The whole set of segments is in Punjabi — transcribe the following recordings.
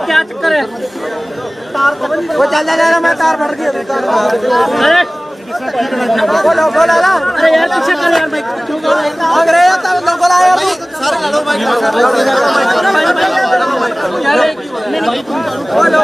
क्या चक्कर है वो चल जा रहा मैं तार भर गया अरे बोलो बोलो ना अरे यार पीछे कर यार भाई क्यों कर भाग रहे हो तब लोग बोला यार सर लड़ो भाई यार नहीं बोलो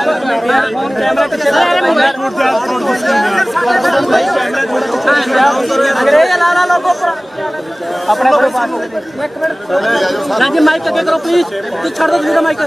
कैमरा पीछे अंग्रेज ला ला लोगों पर अपने कोई बात नहीं राजी माइक आगे करो प्लीज तू छोड़ दो मेरा माइक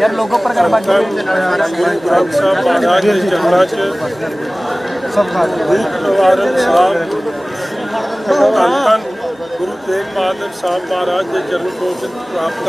यार लोगों पर कर बात गुरु साहब महाराज चमड़ा ਗੁਰੂ ਨਾਨਕ ਸਾਹਿਬ ਧੰਨ ਗੁਰੂ ਤੇਗ ਬਹਾਦਰ ਸਾਹਿਬ ਮਹਾਰਾਜ ਦੇ ਚਰਨ ਕੋਟ ਪ੍ਰਾਪਤ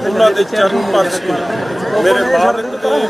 ਉਹਨਾਂ ਦੇ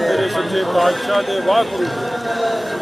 ਮੇਰੇ ਸੱਚੇ ਪਾਤਸ਼ਾਹ ਦੇ ਵਾਹਿਗੁਰੂ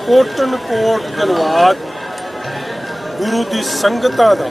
ਕੋਟਨ ਕੋਟ ਧੰਨਵਾਦ ਗੁਰੂ ਦੀ ਸੰਗਤਾਂ ਦਾ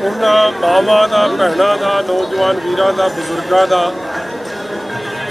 ਉਹਨਾਂ ਮਾਵਾਂ ਦਾ ਭੈਣਾਂ ਦਾ ਨੌਜਵਾਨ ਵੀਰਾਂ ਦਾ ਬਜ਼ੁਰਗਾਂ ਦਾ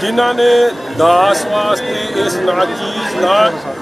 ਜਿਨ੍ਹਾਂ ਨੇ ਦਾਸ ਵਾਸਤੇ ਇਸ ਨਾਚੀਜ਼ ਨਾਚ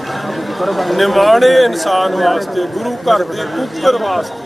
ਨਿਮਾਣੇ ਇਨਸਾਨ ਵਾਸਤੇ, ਗੁਰੂ ਘਰ ਦੇ ਕੁੱਕਰ ਵਾਸਤੇ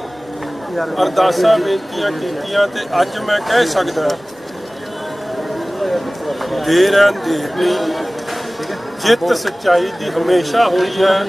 ਅਰਦਾਸਾਂ ਬੇਨਤੀਆਂ ਕੀਤੀਆਂ ਤੇ ਅੱਜ ਮੈਂ ਕਹਿ ਸਕਦਾ ਦੇਰ ਹੈ ਦੇਰ ਨਹੀਂ ਜਿੱਤ ਸੱਚਾਈ ਦੀ ਹਮੇਸ਼ਾ ਹੋਈ ਹੈ।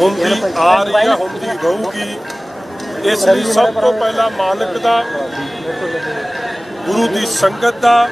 ਹੁੰਦੀ ਆ ਰਹੀ ਹੈ, ਹੁੰਦੀ ਰਹੂਗੀ। ਇਸ ਲਈ ਸਭ ਤੋਂ ਪਹਿਲਾਂ ਮਾਲਕ ਦਾ, ਗੁਰੂ ਦੀ ਸੰਗਤ ਦਾ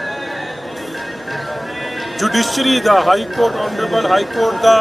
ਜੁਡੀਸ਼ਰੀ ਦਾ high court honourable high court ਦਾ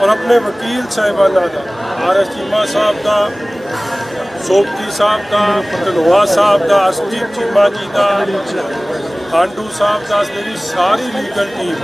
ਔਰ ਆਪਣੇ ਵਕੀਲ ਸਾਹਿਬਾਨਾਂ ਦਾ ਆਰ ਐਸ ਚੀਮਾ ਸਾਹਿਬ ਦਾ ਸੋਪਤੀ ਸਾਹਿਬ ਦਾ ਧਨੋਆ ਸਾਹਿਬ ਦਾ ਅਸਜੀਤ ਚੀਮਾ ਜੀ ਦਾ ਖਾਂਡੂ ਸਾਹਿਬ ਦਾ ਮੇਰੀ ਸਾਰੀ ਲੀਗਲ ਟੀਮ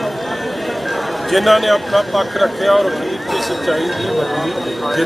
ਜਿਨ੍ਹਾਂ ਨੇ ਆਪਣਾ ਪੱਖ ਰੱਖਿਆ ਔਰ ਅਖੀਰ ਤੇ ਸੱਚਾਈ ਦੀ ਵੱਡੀ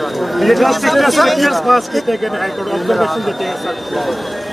ਜਿੱਤ ਪਾਸ ਕੀਤੇ ਗਏ ਹਾਈ ਕੋਰਟ ਆਬਜ਼ਰਵੇਸ਼ਨ ਦਿੱਤੇ ਸਰ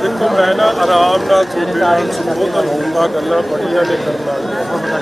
ਦੇਖੋ ਮੈਂ ਨਾ ਆਰਾਮ ਨਾਲ ਤੁਹਾਡੇ ਨਾਲ ਸੰਬੋਧਨ ਹੁੰਦਾ ਗੱਲਾਂ ਬੜੀਆਂ ਨੇ। ਕਰਨਾ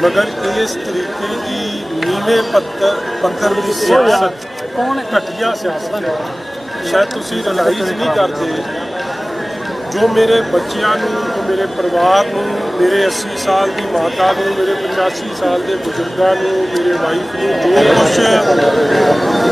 ਮਗਰ ਇਸ ਤਰੀਕੇ ਦੀ ਨੀਵੇਂ ਪੱਤਰ ਪੱਤਰ ਦੀ ਸਿਆਸਤ ਕੌਣ ਘਟੀਆ ਸਿਆਸਤ ਸ਼ਾਇਦ ਤੁਸੀਂ ਰਿਲਾਈਜ਼ ਨਹੀਂ ਕਰਦੇ ਜੋ ਮੇਰੇ ਬੱਚਿਆਂ ਨੂੰ ਜੋ ਮੇਰੇ ਪਰਿਵਾਰ ਨੂੰ ਮੇਰੇ 80 ਸਾਲ ਦੀ ਮਾਤਾ ਨੂੰ ਮੇਰੇ 85 ਸਾਲ ਦੇ ਬਜ਼ੁਰਗਾਂ ਨੂੰ ਮੇਰੇ ਵਾਈਫ ਨੂੰ ਜੋ ਕੁਛ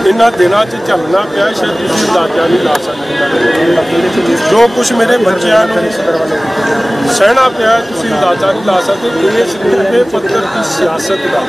ਇਹਨਾਂ ਦਿਨਾਂ 'ਚ ਝੱਲਣਾ ਪਿਆ ਸ਼ਾਇਦ ਤੁਸੀਂ ਅੰਦਾਜ਼ਾ ਨਹੀਂ ਲਾ ਸਕਦੇ। ਜੋ ਕੁਛ ਮੇਰੇ ਬੱਚਿਆਂ ਨੂੰ ਸਹਿਣਾ ਪਿਆ ਤੁਸੀਂ ਅੰਦਾਜ਼ਾ ਨਹੀਂ ਲਾ ਸਕਦੇ ਇਸ ਨੀਵੇਂ ਪੱਤਰ ਦੀ ਸਿਆਸਤ ਦਾ।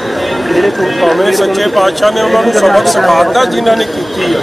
ਭਾਵੇਂ ਸੱਚੇ ਪਾਤਸ਼ਾਹ ਨੇ ਉਹਨਾਂ ਨੂੰ ਸਬਕ ਸਿਖਾਤਾ, ਜਿਨ੍ਹਾਂ ਨੇ ਕੀਤੀ ਹੈ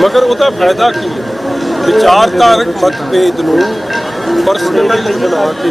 ਮਗਰ ਉਹਦਾ ਫਾਇਦਾ ਕੀ ਹੈ? ਵਿਚਾਰਧਾਰਕ ਮਤਭੇਦ ਨੂੰ ਪਰਸਨਲੀ ਬਣਾ ਕੇ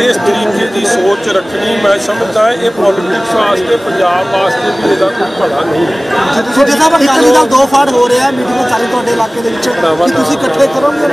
ਇਸ ਤਰੀਕੇ ਦੀ ਸੋਚ ਰੱਖਣੀ ਮੈਂ ਸਮਝਦਾ ਇਹ ਪੋਲਿਟਿਕਸ ਵਾਸਤੇ ਪੰਜਾਬ ਵਾਸਤੇ ਵੀ ਇਹਦਾ ਕੋਈ ਭਲਾ ਨਹੀਂ ਹੈ। ਤੁਹਾਡੇ ਸਾਹਿਬ ਅਕਾਲੀ ਦਲ ਦੋ ਫਾੜ ਹੋ ਰਿਹਾ ਮੀਟਿੰਗ ਚੱਲ ਤੁਹਾਡੇ ਇਲਾਕੇ ਦੇ ਵਿੱਚ। ਕੀ ਤੁਸੀਂ ਇਕੱਠੇ ਕਰੋਗੇ?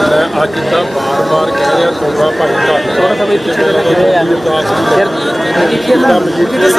ਮੈਂ ਅੱਜ ਤਾਂ ਬਾਰ-ਬਾਰ ਕਹਿ ਰਿਹਾ ਤੁਹਾਡਾ ਭਾਈ ਘਰ ਥੋੜਾ ਸਮਾਂ ਪਿੱਛੇ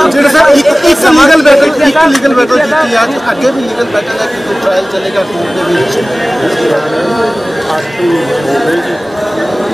ਜਿਹੜੇ ਸਰ ਇੱਕ ਇੱਕ ਲੀਗਲ ਬੈਟਲ ਇੱਕ ਲੀਗਲ ਬੈਟਲ ਜਿੱਤੀ ਅੱਜ ਅੱਗੇ ਵੀ ਲੀਗਲ ਬੈਟਲ ਹੈ ਕਿ ਕੋਈ ਟ੍ਰਾਇਲ ਚੱਲੇਗਾ ਕੋਰਟ ਦੇ ਵਿੱਚ?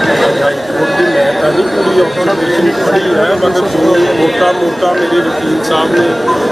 ਮੈਂ ਤਾਂ ਨਹੀਂ ਪੂਰੀ ਆਪਰੇਸ਼ਨ ਪੜੀ ਹੈ ਮਗਰ ਜੋ ਮੋਟਾ ਮੋਟਾ ਮੇਰੇ ਵਕੀਲ ਸਾਹਿਬ ਨੇ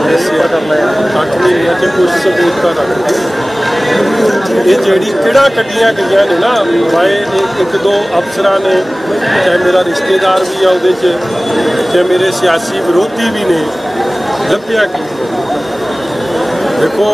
ਦੱਸਿਆ ਅੱਠ ਮਹੀਨਿਆਂ 'ਚ ਕੁਝ ਸਬੂਤ ਤਾਂ ਰੱਖਦੇ ਇਹ ਜਿਹੜੀ ਕਿਹੜਾ ਕੱਢੀਆਂ ਗਈਆਂ ਨੇ ਨਾ ਮੈਂ ਇੱਕ ਦੋ ਅਫਸਰਾਂ ਨੇ, ਚਾਹੇ ਮੇਰਾ ਰਿਸ਼ਤੇਦਾਰ ਵੀ ਆ ਉਹਦੇ 'ਚ, ਚਾਹੇ ਮੇਰੇ ਸਿਆਸੀ ਵਿਰੋਧੀ ਵੀ ਨੇ, ਲੱਭਿਆ ਕੀ? ਦੇਖੋ,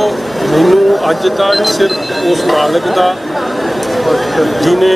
ਮੈਨੂੰ ਅੱਜ ਤੱਕ ਸਿਰਫ ਉਸ ਮਾਲਕ ਦਾ ਜਿਨੇ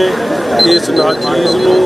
ਇਸ ਨਾਚੀਜ਼ ਨੂੰ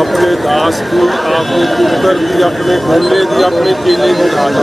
ਆਪਣੇ ਦਾਸ ਦੀ ਆਪਣੇ ਕੁੱਕਰ ਦੀ, ਆਪਣੇ ਗੋਲੇ ਦੀ, ਆਪਣੇ ਚੇਲੇ ਦੀ ਰਾਜ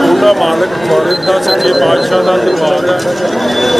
ਉਹਨਾਂ ਮਾਲਕ ਮੌਰਤ ਦਾ ਸੱਚੇ ਪਾਤਸ਼ਾਹ ਦਾ ਧੰਨਵਾਦ ਹੈ।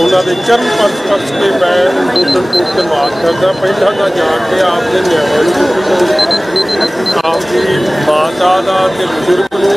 ਉਹਨਾਂ ਦੇ ਚਰਨ ਪਰਸ ਪਰਸ ਕੇ ਮੈਂ ਉਦੋਂ ਤੋਂ ਧੰਨਵਾਦ ਕਰਦਾ। ਪਹਿਲਾਂ ਤਾਂ ਜਾ ਕੇ ਆਪ ਦੇ ਨਿਆਣਿਆਂ ਨੂੰ ਆਪ ਦੀ ਮਾਤਾ ਦਾ ਤੇ ਬਜ਼ੁਰਗ ਨੂੰ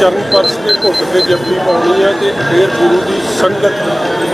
ਚਰਨ ਪਰਸ ਦੇ ਘੁੱਟ ਤੇ ਜੱਫੀ ਪਾਉਣੀ ਹੈ ਤੇ ਫਿਰ ਗੁਰੂ ਦੀ ਸੰਗਤ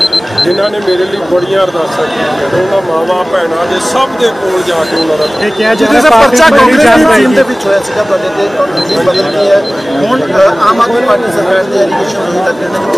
ਜਿਨ੍ਹਾਂ ਨੇ ਮੇਰੇ ਲਈ ਬੜੀਆਂ ਅਰਦਾਸਾਂ ਕੀਤੀਆਂ ਉਹਨਾਂ ਮਾਵਾਂ ਭੈਣਾਂ ਦੇ ਸਭ ਦੇ ਕੋਲ ਜਾ ਕੇ ਉਹਨਾਂ ਦਾ ਇਹ ਕਿਹਾ ਜਾ ਜਿਹੜੇ ਰਿਹਾ ਸਰ ਪਾਰਟੀ ਪਰਚਾ ਕਾਂਗਰਸ ਦੀ ਟੀਮ ਦੇ ਵਿੱਚ ਹੋਇਆ ਸੀਗਾ ਤੁਹਾਡੇ ਤੇ ਜੀ ਬਦਲ ਗਈ ਹੈ। ਹੁਣ ਆਮ ਆਦਮੀ ਪਾਰਟੀ ਸਰਕਾਰ ਦੇ ਐਲੀਗੇਸ਼ਨ ਹੋਣ ਤੱਕ ਇਹਨਾਂ ਨੂੰ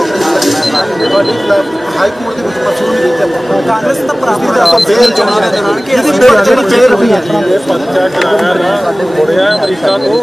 ਤੁਹਾਡੇ ਖਿਲਾਫ ਹਾਈ ਕੋਰਟ ਦੇ ਵਿੱਚ ਪਰਸੋਂ ਨਹੀਂ ਦਿੱਤਾ ਕਾਂਗਰਸ ਤਾਂ ਪ੍ਰਾਪਤ ਦਾ ਬੇਲ ਚੋਣਾਂ ਦੇ ਦੌਰਾਨ ਕਿ ਇਹਦੀ ਬੇਲ ਜਿਹੜੀ ਬੇਲ ਹੋਈ ਹੈ ਇਹ ਪਰਚਾ ਕਰਾਇਆ ਨਾ ਮੁੜਿਆ ਅਮਰੀਕਾ ਤੋਂ।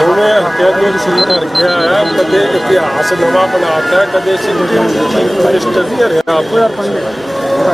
ਉਹਨੇ ਹੱਤਿਆ ਦੀ ਰਸੀਦ ਭਰ ਗਿਆ ਹੈ ਕਦੇ ਇਤਿਹਾਸ ਨਵਾਂ ਬਣਾਤਾ ਕਦੇ ਸਿੱਧੀ ਮਿਨਿਸਟਰ ਨਹੀਂ ਰਿਹਾ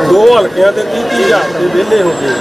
ਦੋ ਹਲਕਿਆਂ ਦੇ 30 30 ਹਜ਼ਾਰ ਦੇ ਵਿਹਲੇ ਹੋ ਗਏ।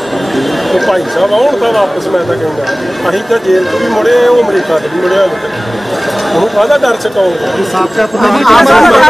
ਉਹ ਭਾਈ ਸਾਹਿਬ ਆਉਣ ਤਾਂ ਵਾਪਸ ਮੈਂ ਤਾਂ ਕਹਿੰਦਾ ਅਸੀਂ ਤਾਂ ਜੇਲ੍ਹ ਤੋਂ ਵੀ ਮੁੜੇ ਉਹ ਅਮਰੀਕਾ ਤੋਂ ਵੀ ਮੁੜਿਆ ਉਹਨੂੰ ਕਾਹਦਾ ਡਰ ਸਤਾਉਂਗਾ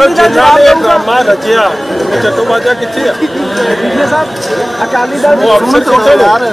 ਜਿਨ੍ਹਾਂ ਨੇ ਇਹ ਡਰਾਮਾ ਰਚਿਆ ਚੱਟੋ ਬਾਜਾ ਕਿੱਥੇ ਆ? ਅਕਾਲੀ ਦਲ ਉਹ ਅਫਸਰ ਕਿੱਥੇ ਨੇ?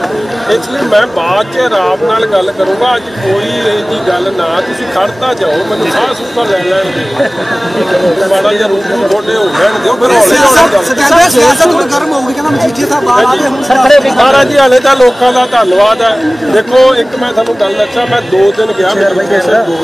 ਇਸ ਲਈ ਮੈਂ ਬਾਅਦ ਚ ਆਰਾਮ ਨਾਲ ਗੱਲ ਕਰੂੰਗਾ। ਅੱਜ ਕੋਈ ਇਹ ਜੀ ਗੱਲ ਨਾ ਤੁਸੀਂ ਖੜਤਾ ਜਾਓ ਮੈਨੂੰ ਸਾਹ ਸੁੱਕਾ ਲੈ ਲੈਣ ਦਿਓ। ਮਾੜਾ ਜਿਹਾ ਰੂਪ ਨੂੰ ਥੋੜੇ ਹੋ ਦਿਓ ਫਿਰ ਹੌਲੀ ਹੌਲੀ ਗੱਲ। ਸਿਆਸਤ ਗਰਮ ਹੋ ਗਈ ਕਹਿੰਦਾ ਮਜੀਠੀਆ ਸਾਹਿਬ ਆ ਗਏ ਹੁਣ ਮਹਾਰਾਜ ਜੀ ਹਾਲੇ ਤਾਂ ਲੋਕਾਂ ਦਾ ਧੰਨਵਾਦ ਹੈ। ਦੇਖੋ ਇੱਕ ਮੈਂ ਤੁਹਾਨੂੰ ਗੱਲ ਦੱਸਾਂ ਮੈਂ ਦੋ ਦਿਨ ਗਿਆ ਦੋ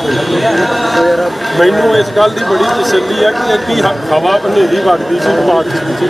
ਮੈਨੂੰ ਇਸ ਗੱਲ ਦੀ ਬੜੀ ਤਸੱਲੀ ਹੈ ਕਿ ਹ- ਹਵਾ ਹਨੇਰੀ ਵਗਦੀ ਸੀ ਪਾਕ ਸੀ।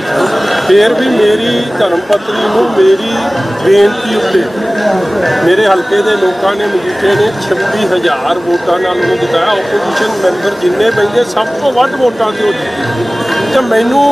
ਫੇਰ ਵੀ ਮੇਰੀ ਧਰਮ ਪਤਨੀ ਨੂੰ ਮੇਰੀ ਬੇਨਤੀ ਉੱਤੇ ਮੇਰੇ ਹਲਕੇ ਦੇ ਲੋਕਾਂ ਨੇ ਮਜੀਠੇ ਨੇ 26000 ਵੋਟਾਂ ਨਾਲ ਉਹਨੂੰ ਜਿਤਾਇਆ। ਆਪੋਜੀਸ਼ਨ ਮੈਂਬਰ ਜਿੰਨੇ ਬੈਠੇ ਸਭ ਤੋਂ ਵੱਧ ਵੋਟਾਂ ਤੇ ਉਹ ਜਿੱਤੇ। ਤੇ ਮੈਨੂੰ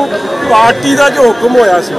ਪਾਰਟੀ ਦਾ ਜੋ ਹੁਕਮ ਹੋਇਆ ਸੀ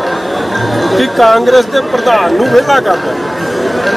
ਕਿ ਕਾਂਗਰਸ ਦੇ ਪ੍ਰਧਾਨ ਨੂੰ ਵਿਹਲਾ ਕਰਦਾ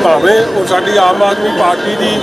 ਭਾਵੇਂ ਉਹ ਸਾਡੀ ਆਮ ਆਦਮੀ ਪਾਰਟੀ ਦੀ,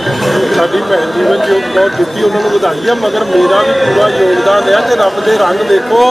ਸਾਡੀ ਭੈਣ ਜੀ ਵਿੱਚ ਜੋ ਬਹੁਤ ਦਿੱਤੀ ਉਹਨਾਂ ਨੂੰ ਵਧਾਈ ਹੈ ਮਗਰ ਮੇਰਾ ਵੀ ਪੂਰਾ ਯੋਗਦਾਨ ਰਿਹਾ ਤੇ ਰੱਬ ਦੇ ਰੰਗ ਦੇਖੋ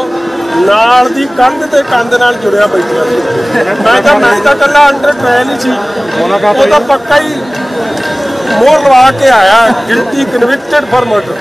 ਨਾਲ ਦੀ ਕੰਧ ਤੇ ਕੰਧ ਨਾਲ ਜੁੜਿਆ ਬੈਠਿਆ ਸੀ ਮੈਂ ਤਾਂ ਮੈਂ ਤਾਂ ਕੱਲਾ ਅੰਡਰ ਟ੍ਰਾਇਲ ਹੀ ਸੀ। ਉਹ ਤਾਂ ਪੱਕਾ ਹੀ ਮੋਹਰ ਲਵਾ ਕੇ ਆਇਆ ਗਿਲਟੀ ਕਨਵਿਕਟਡ ਫॉर ਮਰਡਰ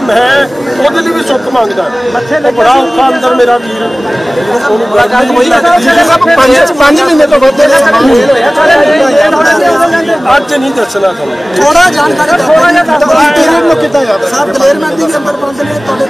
ਮੈਂ ਉਹਦੇ ਲਈ ਵੀ ਸੁੱਖ ਮੰਗਦਾ। ਉਹ ਬੜਾ ਔਖਾ ਅੰਦਰ ਮੇਰਾ ਵੀਰ। ਪੰਜ ਮਹੀਨੇ ਤੋਂ ਵੱਧ ਅੱਜ ਨਹੀਂ ਦੱਸਣਾ ਤੁਹਾਨੂੰ। ਥੋੜਾ ਜਾਣਕਾਰੀ ਥੋੜਾ ਜਿਹਾ ਨੂੰ ਕਿੱਦਾਂ ਯਾਦ ਸਾਹਿਬ ਦਲੇਰ ਮਹਿੰਦੀ ਦੇ ਅੰਦਰ ਬੰਦ ਨੇ ਤੁਹਾਡੇ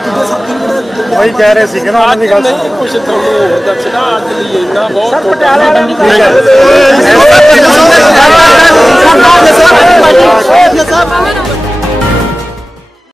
ਵਹੀ ਕਹਿ ਰਹੇ ਸੀਗੇ ਨਾ ਅੱਜ ਨਹੀਂ ਕੁਝ ਤੁਹਾਨੂੰ ਦੱਸਣਾ ਅੱਜ ਲਈ ਇੰਨਾ ਬਹੁਤ ਪਟਿਆਲੇ ਵਾਲਿਆਂ ਦੀ ਸਾਹਿਬ